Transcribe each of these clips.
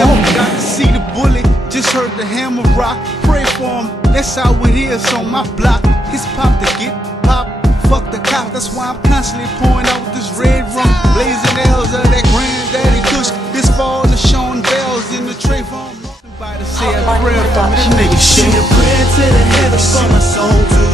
Never got to see the bullet, just heard the hammer rock. Pray for him, that's how it is on my block. His pop to get pop, fuck the cop. That's why I'm constantly pouring out this red rum, blazing L's of that granddaddy kush. This fall the Sean bells in the tray farm. Nobody say a prayer for me, them niggas Say a prayer to the heavens for my soul to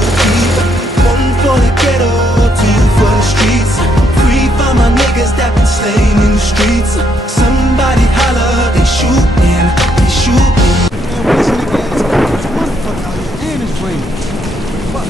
Fuck.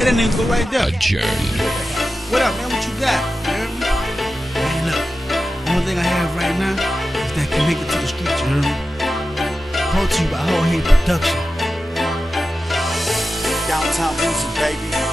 Hey, that nigga go right there. Adjourned. What up, man? What you got? You heard me? Man, look. Only thing I have right now is that can make it to the streets, you heard me? Brought to you by Whole Hate Production. Downtown music.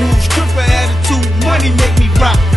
attitude. Stripper attitude, money make me rock.